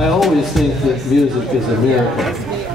I always think that music is a miracle,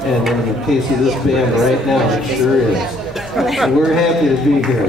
and in the case of this band right now, it sure is. So we're happy to be here.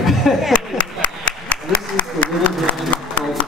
This is the little band called the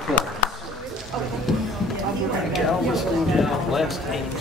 name.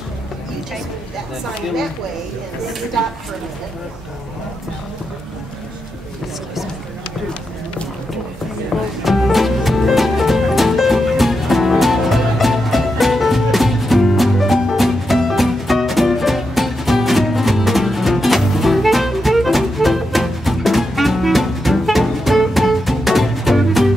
You take that sign that way and stop for a minute.